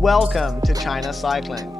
Welcome to China Cycling.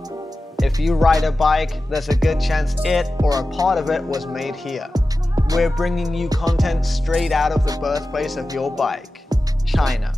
If you ride a bike, there's a good chance it or a part of it was made here. We're bringing you content straight out of the birthplace of your bike, China.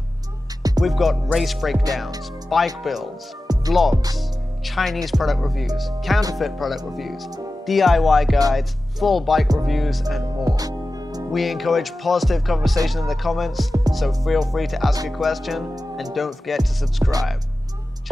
We've got race breakdowns, bike builds, vlogs, Chinese product reviews, counterfeit product reviews, DIY guides, full bike reviews, and more. We encourage positive conversation in the comments, so feel free to ask a question and don't forget to subscribe.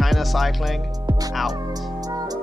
China Cycling out.